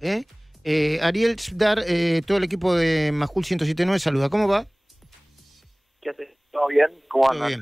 ¿eh? Eh, Ariel Dar, eh, todo el equipo de Majul 1079, saluda. ¿Cómo va? ¿Qué haces? ¿Todo bien? ¿Cómo bien.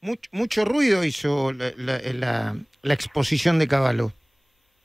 Mucho, mucho ruido hizo la, la- la- la exposición de Caballo.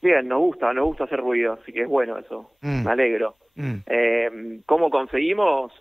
Bien, nos gusta, nos gusta hacer ruido, así que es bueno eso. Mm. Me alegro. Mm. Eh, ¿Cómo conseguimos?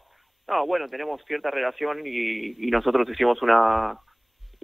No, bueno, tenemos cierta relación y, y nosotros hicimos una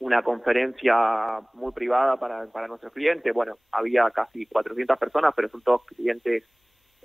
una conferencia muy privada para, para nuestros clientes. Bueno, había casi 400 personas, pero son todos clientes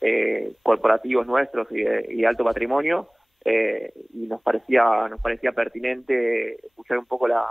eh, corporativos nuestros y de, y de alto patrimonio. eh, y nos parecía nos parecía pertinente escuchar un poco la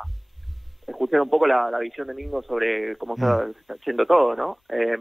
escuchar un poco la, la visión de Mingo sobre cómo está, se está yendo todo, ¿no? Eh,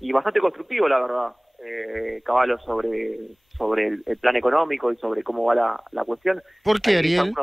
y bastante constructivo, la verdad, eh, Caballo, sobre, sobre el, el plan económico y sobre cómo va la, la cuestión. ¿Por qué, Ariel?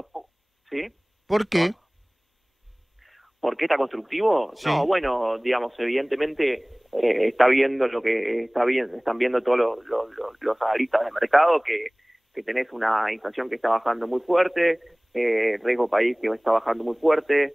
¿Sí? ¿Por qué? ¿Por qué está constructivo? Sí. No, bueno, digamos, evidentemente eh, está viendo lo que está bien, están viendo todos los, los, los- los analistas del mercado que, que tenés una inflación que está bajando muy fuerte, eh, riesgo país que está bajando muy fuerte,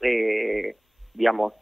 eh, digamos,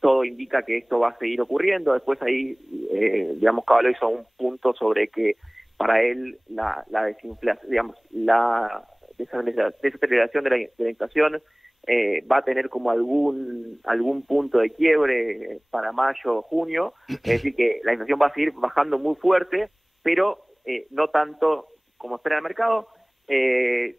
todo indica que esto va a seguir ocurriendo. Después ahí, eh, digamos, Caballo hizo un punto sobre que para él la, la desinflación, digamos, la desacelera- desaceleración de la, de la inflación eh, va a tener como algún algún punto de quiebre para mayo o junio, es decir, que la inflación va a seguir bajando muy fuerte, pero eh, no tanto como espera el mercado. Eh,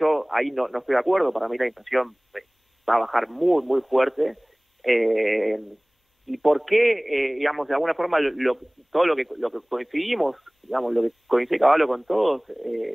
yo ahí no, no estoy de acuerdo, para mí la inflación eh, va a bajar muy, muy fuerte. Eh, ¿Y por qué, eh, digamos, de alguna forma, lo, lo- todo lo que, lo que coincidimos, digamos, lo que coincide Caballo con todos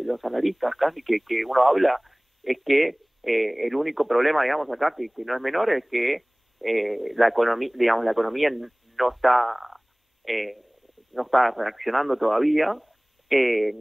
los analistas casi que, que uno habla, es que eh, el único problema, digamos, acá, que, que no es menor, es que eh, la economía, digamos, la economía no está, eh, no está reaccionando todavía, eh,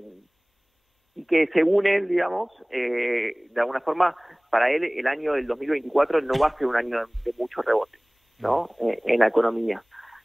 y que según él, digamos, eh, de alguna forma, para él el año del 2024 no va a ser un año de, mucho rebote, ¿no? Eh, en la economía.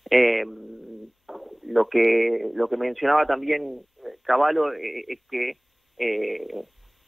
Eh, lo que lo que mencionaba también Cavallo eh, es que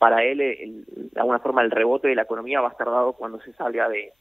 para él, el- de alguna forma, el rebote de la economía va a estar dado cuando se salga de,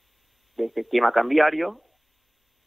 de este esquema cambiario.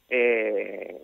Eh,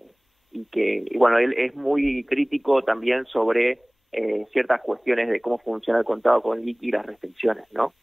y que, y bueno, él es muy crítico también sobre eh, ciertas cuestiones de cómo funciona el contado con liqui y las restricciones, ¿no?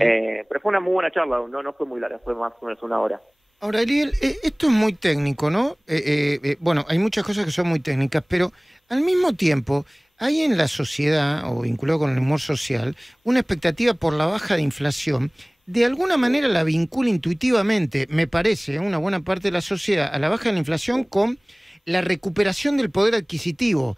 Eh, pero fue una muy buena charla, no, no fue muy larga, fue más o menos una hora. Ahora, Ariel, esto es muy técnico, ¿no? Eh, eh, eh, bueno, hay muchas cosas que son muy técnicas, pero al mismo tiempo hay en la sociedad, o vinculado con el humor social, una expectativa por la baja de inflación. De alguna manera la vincula intuitivamente, me parece, una buena parte de la sociedad, a la baja de la inflación con la recuperación del poder adquisitivo.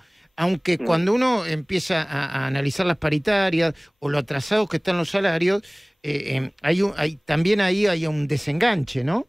Aunque Mm. cuando uno empieza a, a analizar las paritarias o lo atrasados que están los salarios, eh, eh, hay un- hay, también ahí hay un desenganche, ¿no?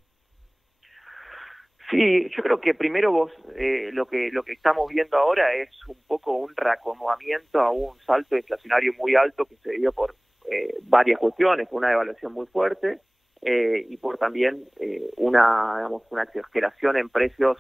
Sí, yo creo que primero vos eh, lo que lo que estamos viendo ahora es un poco un reacomodamiento a un salto inflacionario muy alto que se dio por eh, varias cuestiones, por una devaluación muy fuerte eh, y por también eh, una digamos una exageración en precios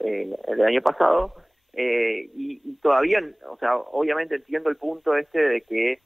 eh, del año pasado eh, y, y todavía, o sea, obviamente entiendo el punto este de que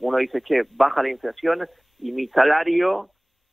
uno dice, che, baja la inflación y mi salario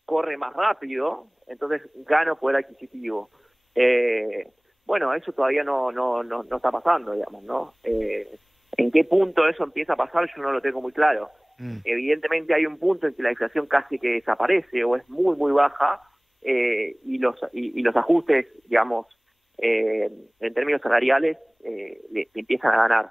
corre más rápido, entonces gano poder adquisitivo. Eh, bueno, eso todavía no, no, no, no está pasando, digamos, ¿no? Eh, ¿En qué punto eso empieza a pasar? Yo no lo tengo muy claro. Mm. Evidentemente hay un punto en que la inflación casi que desaparece o es muy, muy baja eh, y, los, y, y los ajustes, digamos, en términos salariales, le, le empiezan a ganar.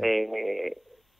Eh,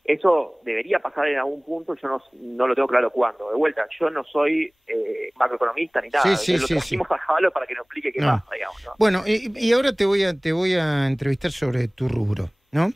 eso debería pasar en algún punto, yo no, no lo tengo claro cuándo. De vuelta, yo no soy eh, macroeconomista ni nada. Sí, sí, lo sí, a Caballo para que nos explique qué No. pasa, digamos. ¿no? Bueno, y, y ahora te voy a te voy a entrevistar sobre tu rubro, ¿no?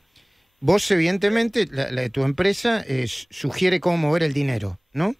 Vos, evidentemente, la, la de tu empresa eh, sugiere cómo mover el dinero, ¿no?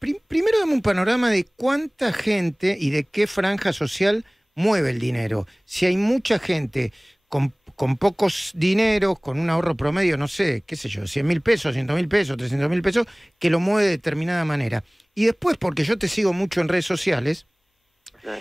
Pri- primero dame un panorama de cuánta gente y de qué franja social mueve el dinero. Si hay mucha gente con, con pocos dineros, con un ahorro promedio, no sé, qué sé yo, 100 mil pesos, 100 mil pesos, 300 mil pesos, que lo mueve de determinada manera. Y después, porque yo te sigo mucho en redes sociales,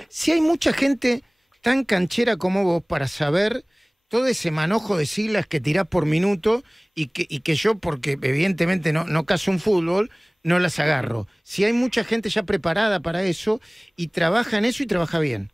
si hay mucha gente tan canchera como vos para saber todo ese manojo de siglas que tirás por minuto y que, y que yo, porque evidentemente no, no caso un fútbol, no las agarro. Si hay mucha gente ya preparada para eso y trabaja en eso y trabaja bien.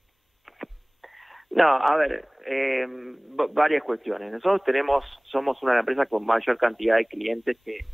No, a ver, eh, varias cuestiones. Nosotros tenemos, somos una empresa con mayor cantidad de clientes que,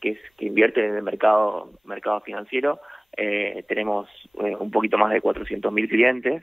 que, que invierten en el mercado, mercado financiero. Eh, tenemos eh, un poquito más de 400.000 clientes.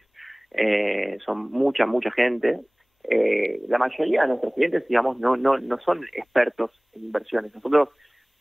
Eh, son mucha, mucha gente. Eh, la mayoría de nuestros clientes, digamos, no, no, no son expertos en inversiones. Nosotros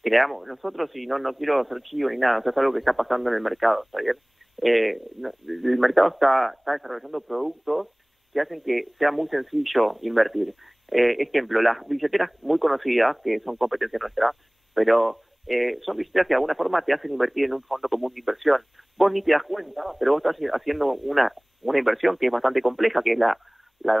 creamos, nosotros, y no, no quiero ser chivo ni nada, o sea, es algo que está pasando en el mercado, ¿está? Eh, el mercado está, está desarrollando productos que hacen que sea muy sencillo invertir. Eh, ejemplo, las billeteras muy conocidas, que son competencia nuestra, pero eh, son billeteras que de alguna forma te hacen invertir en un fondo común de inversión. Vos ni te das cuenta, pero vos estás haciendo una, una inversión que es bastante compleja, que es la, la de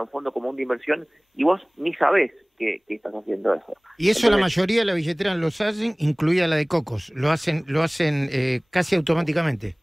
un fondo común de inversión, y vos ni sabés que, que estás haciendo eso. Y eso Entonces, la mayoría de las billeteras los hacen, incluida la de Cocos, lo hacen, lo hacen eh, casi automáticamente.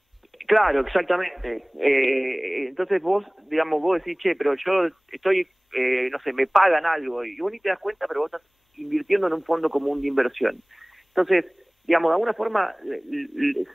Claro, exactamente. Eh, entonces vos, digamos, vos decís, che, pero yo estoy, eh, no sé, me pagan algo, y vos ni te das cuenta, pero vos estás invirtiendo en un fondo común de inversión. Entonces, digamos, de alguna forma,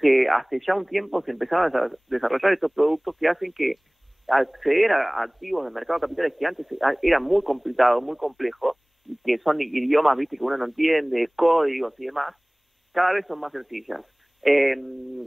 se, hace ya un tiempo se empezaban a desarrollar estos productos que hacen que acceder a activos del mercado de capitales que antes era muy complicado, muy complejo, y que son idiomas, viste, que uno no entiende, códigos y demás, cada vez son más sencillas. Eh,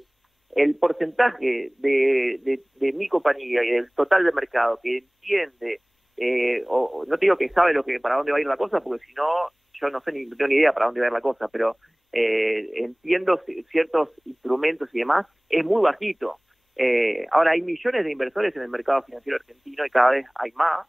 el porcentaje de, de, de, mi compañía y del total del mercado que entiende, eh, o no te digo que sabe lo que para dónde va a ir la cosa, porque si no, yo no sé ni no tengo ni idea para dónde va a ir la cosa, pero eh, entiendo ciertos instrumentos y demás, es muy bajito. Eh, ahora hay millones de inversores en el mercado financiero argentino y cada vez hay más,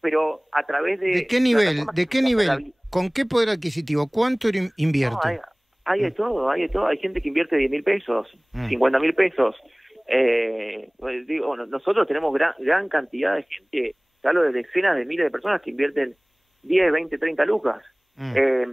pero a través de... ¿De qué nivel? ¿De qué nivel? ¿Con qué poder adquisitivo? ¿Cuánto invierte? No, hay, de todo, hay de todo. Hay gente que invierte 10 mil pesos, mm. 50 mil pesos. Eh, pues, digo, nosotros tenemos gran, gran cantidad de gente, te hablo de decenas de miles de personas que invierten 10, 20, 30 lucas. Mm. Eh,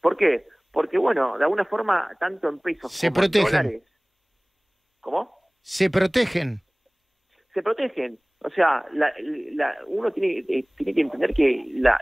¿Por qué? Porque, bueno, de alguna forma, tanto en pesos Se como protegen. en dólares... ¿Cómo? Se protegen. Se protegen. O sea, la, la, uno tiene, eh, tiene que entender que, la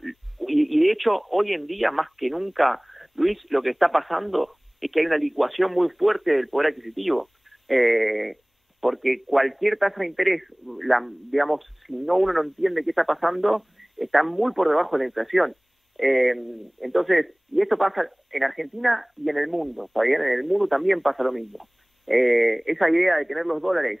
y, y, de hecho, hoy en día, más que nunca, Luis, lo que está pasando es que hay una licuación muy fuerte del poder adquisitivo. Eh, porque cualquier tasa de interés, la, digamos, si no uno no entiende qué está pasando, está muy por debajo de la inflación. Eh, entonces, y esto pasa en Argentina y en el mundo, ¿está bien? En el mundo también pasa lo mismo. Eh, esa idea de tener los dólares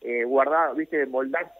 eh, guardados, ¿viste? Moldar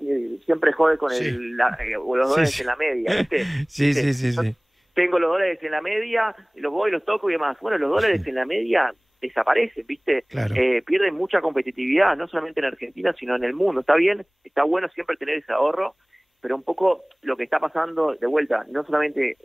siempre jode con Sí. el, la, eh, los dólares Sí, en la media, ¿viste? Sí, ¿Viste? sí, sí, sí. Tengo los dólares en la media, los voy, los toco y demás. Bueno, los dólares en la media desaparecen, ¿viste? Claro. Eh, pierden mucha competitividad, no solamente en Argentina, sino en el mundo. Está bien, está bueno siempre tener ese ahorro, pero un poco lo que está pasando de vuelta, no solamente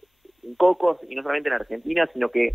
en Cocos y no solamente en Argentina, sino que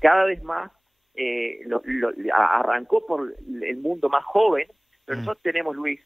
cada vez más eh, lo, lo, arrancó por el mundo más joven, pero Mm. nosotros tenemos, Luis,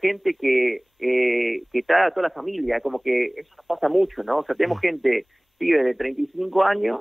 gente que, eh, que trae a toda la familia, como que eso nos pasa mucho, ¿no? O sea, tenemos Mm. gente, pibes de 35 años,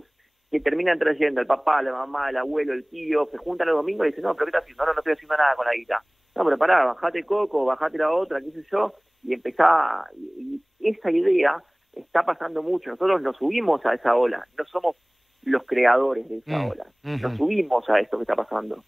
que terminan trayendo al papá, la mamá, el abuelo, el tío, se juntan los domingos y dicen, no, pero ¿qué estás haciendo? No, no estoy haciendo nada con la guita. No, pero pará, bajate coco, bajate la otra, qué sé yo, y empezá, y, y esa idea está pasando mucho. Nosotros nos subimos a esa ola, no somos los creadores de esa Mm, ola, nos subimos a esto que está pasando.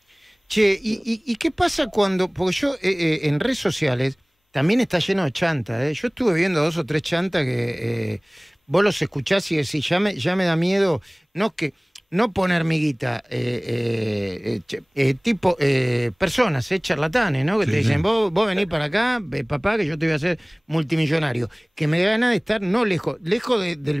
Che, ¿y, y, y qué pasa cuando.? Porque yo eh, eh, en redes sociales también está lleno de chantas. ¿eh? Yo estuve viendo dos o tres chantas que eh, vos los escuchás y decís, ya me, ya me da miedo. No que no poner miguita, eh, eh, eh, eh, tipo eh, personas, eh, charlatanes, ¿no? Que Sí, te sí. dicen, vos, vos venís para acá, eh, papá, que yo te voy a hacer multimillonario. Que me da ganas de estar no lejos, lejos de- del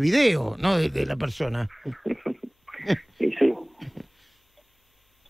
video, no de, de la persona. Sí, sí.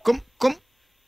¿Cómo, cómo,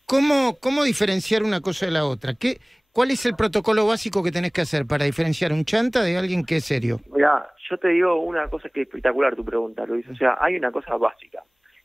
cómo, cómo diferenciar una cosa de la otra? ¿Qué, ¿Cuál es el protocolo básico que tenés que hacer para diferenciar un chanta de alguien que es serio? Mira, yo te digo una cosa que es espectacular tu pregunta, Luis. O sea, hay una cosa básica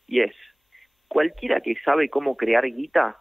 y es cualquiera que sabe cómo crear guita,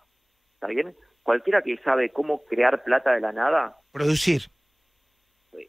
¿está bien? Cualquiera que sabe cómo crear plata de la nada, Producir.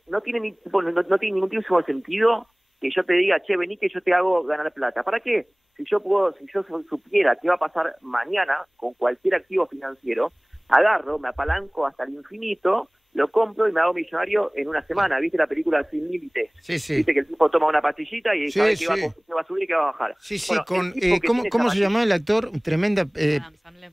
no tiene ni, tipo- no, no tiene ningún tipo de sentido que yo te diga, che, vení que yo te hago ganar plata. ¿Para qué? Si yo puedo, si yo su- supiera qué va a pasar mañana con cualquier activo financiero, agarro, me apalanco hasta el infinito, lo compro y me hago millonario en una semana. ¿Viste la película Sin Límites? Sí, sí. Viste que el tipo toma una pastillita y Sí, sabe qué, va, a va a subir y qué va a bajar. Sí, sí, Bueno, con... eh, que ¿Cómo, cómo se llamaba el actor? Tremenda... eh, Adam Sandler.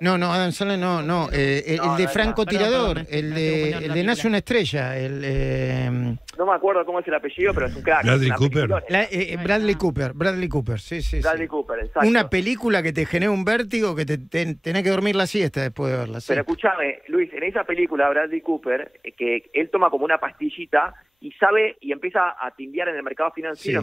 No, no, Adam Sandler no, no. eh, el, No, el de no, Perdón, perdón, me- el de, el de Nace una estrella, el... eh, no me acuerdo cómo es el apellido, pero es un crack. Bradley Cooper. La- eh, Bradley Cooper, Bradley Cooper, sí, sí. sí. Bradley Cooper, exacto. Una película que te genera un vértigo que te, te- tenés que dormir la siesta después de verla. sí. Pero escúchame, Luis, en esa película Bradley Cooper, eh, que él toma como una pastillita y sabe y empieza a timbiar en el mercado financiero, Sí.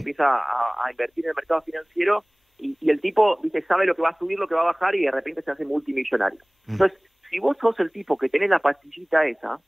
empieza a, a invertir en el mercado financiero y, y el tipo, viste, sabe lo que va a subir, lo que va a bajar y de repente se hace multimillonario. Mm. Entonces, si vos sos el tipo que tenés la pastillita esa,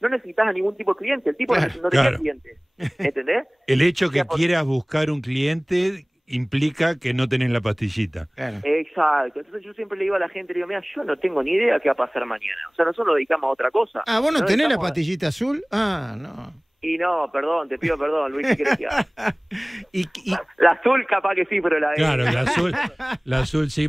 no necesitas a ningún tipo de cliente. El tipo Claro, no claro. clientes. ¿Entendés? El hecho que quieras buscar un cliente implica que no tenés la pastillita. Claro. Exacto. Entonces yo siempre le digo a la gente, le digo, mira, yo no tengo ni idea qué va a pasar mañana. O sea, nosotros nos dedicamos a otra cosa. Ah, ¿vos no tenés la a- pastillita azul? Ah, no. Y no, perdón, te pido perdón, Luis, ¿qué querés que y, y- La azul capaz que sí, pero la de Claro, la azul, la azul sí,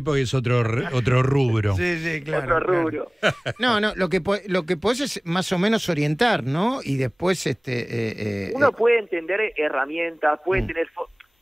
porque es otro, otro rubro. sí, sí, claro. otro claro. rubro. No, no, lo que, lo que podés es más o menos orientar, ¿no? Y después, este... eh, eh, Uno eh, puede entender herramientas, puede Mm. tener...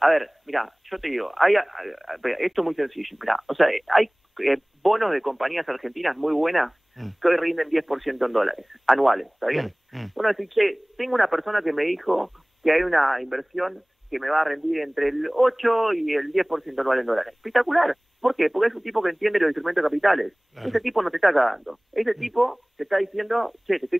A ver, mira, yo te digo, hay, a- a- esto es muy sencillo, mira, o sea, hay eh, bonos de compañías argentinas muy buenas Mm. que hoy rinden 10% en dólares anuales, ¿está bien? mm, mm. Uno dice, che, tengo una persona que me dijo que hay una inversión que me va a rendir entre el 8 y el 10% anual en dólares. Espectacular. ¿Por qué? Porque es un tipo que entiende los instrumentos capitales. Claro. Ese tipo no te está cagando. Ese tipo te está diciendo, che, te estoy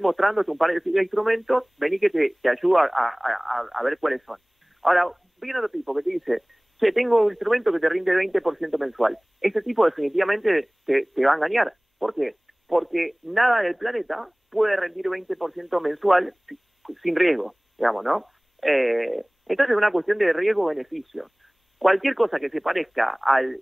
mostrando un par de instrumentos, vení que te, te ayuda a, a- a- a ver cuáles son. Ahora, viene otro tipo que te dice, che, tengo un instrumento que te rinde 20% mensual. Ese tipo definitivamente te, va a engañar. ¿Por qué? Porque nada del planeta puede rendir 20% mensual si- sin riesgo, digamos, ¿no? Eh, entonces es una cuestión de riesgo-beneficio. Cualquier cosa que se parezca al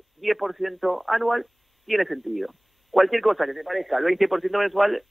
10% anual tiene sentido. Cualquier cosa que se parezca al 20% mensual,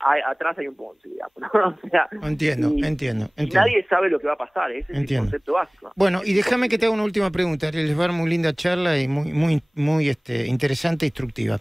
hay- atrás hay un Ponzi, digamos. ¿no? O sea, Entiendo, y- entiendo, y entiendo. nadie sabe lo que va a pasar, ese es el concepto básico. Bueno, y déjame que te haga una última pregunta. Les va a dar muy linda charla y muy, muy, muy este, interesante e instructiva.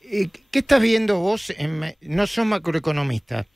Eh, ¿Qué estás viendo vos? En, no sos macroeconomista,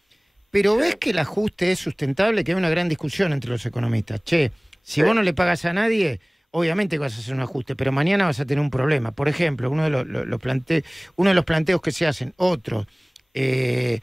pero ves que el ajuste es sustentable, que hay una gran discusión entre los economistas. Che, si Sí. vos no le pagas a nadie, obviamente vas a hacer un ajuste, pero mañana vas a tener un problema. Por ejemplo, uno de los, los- los plante- uno de los planteos que se hacen, otro, eh,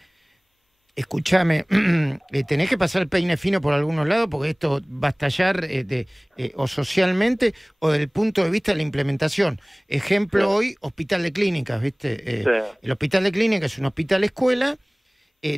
Escúchame, eh, tenés que pasar el peine fino por algunos lados porque esto va a estallar eh, de- eh, o socialmente o del punto de vista de la implementación. Ejemplo Sí. hoy, hospital de clínicas, ¿viste? Eh, Sí. El hospital de clínicas es un hospital escuela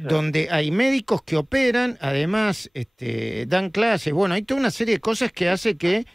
donde hay médicos que operan, además este, dan clases. Bueno, hay toda una serie de cosas que hace que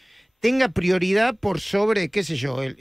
tenga prioridad por sobre, qué sé yo, el,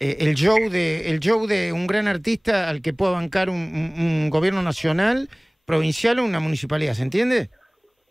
el show de el show de un gran artista al que pueda bancar un, un- un gobierno nacional, provincial o una municipalidad, ¿se entiende?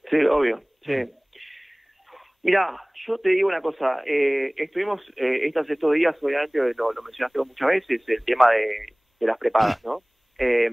Sí, obvio, sí. Mira, yo te digo una cosa, eh, estuvimos eh, estos, estos días, obviamente lo, lo mencionaste muchas veces, el tema de, de las prepagas, ¿no? Eh,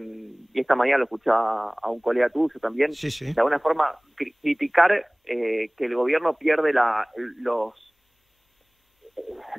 y esta mañana lo escuchaba a un colega tuyo también, Sí, sí. de alguna forma cri- criticar eh, que el gobierno pierde la, los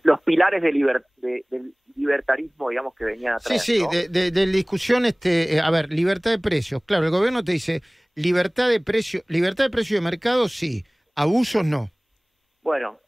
los pilares de liber- de- del libertarismo, digamos, que venían Sí, atrás. sí, ¿no? de, de- discusión, este, eh, a ver, libertad de precios. Claro, el gobierno te dice libertad de precio, libertad de precio de mercado, sí, abusos no. Bueno,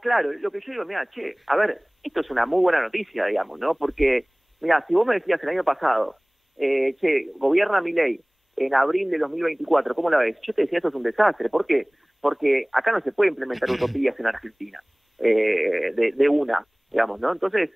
claro, lo que yo digo, mira, che, a ver, esto es una muy buena noticia, digamos, ¿no? Porque, mira, si vos me decías el año pasado, eh, che, gobierna mi ley en abril de 2024, ¿cómo la ves? Yo te decía, esto es un desastre. ¿Por qué? Porque acá no se puede implementar utopías en Argentina, eh, de, de una, digamos, ¿no? Entonces,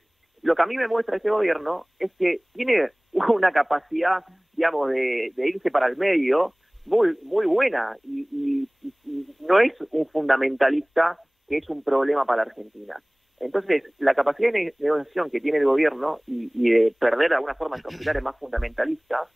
lo que a mí me muestra este gobierno es que tiene una capacidad, digamos, de, de irse para el medio muy muy buena y, y- y- no es un fundamentalista que es un problema para Argentina. Entonces, la capacidad de ne- negociación que tiene el gobierno y, y de perder de alguna forma estos pilares más fundamentalistas,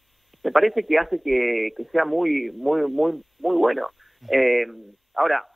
me parece que hace que, que sea muy muy muy muy bueno. Eh, ahora,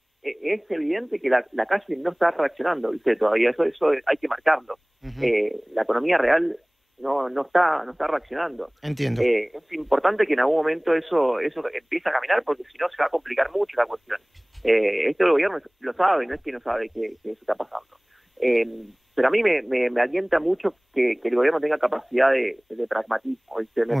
e- es evidente que la, la calle no está reaccionando, ¿viste? Todavía eso eso hay que marcarlo. Eh, la economía real no no está no está reaccionando. Entiendo. Eh, es importante que en algún momento eso eso empiece a caminar porque si no se va a complicar mucho la cuestión. Eh, este gobierno lo sabe, no es que no sabe que, que eso está pasando. Eh, pero a mí me, me, me alienta mucho que, que el gobierno tenga capacidad de, de pragmatismo. ¿viste? Me Bueno.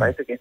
parece que es,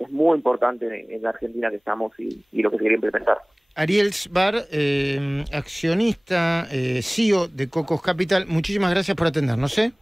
es muy importante en, en la Argentina que estamos y, y lo que se quiere implementar. Ariel Sbar, eh, accionista, eh, CEO de Cocos Capital, muchísimas gracias por atendernos, ¿eh?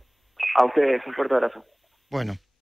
A ustedes un fuerte abrazo. Bueno.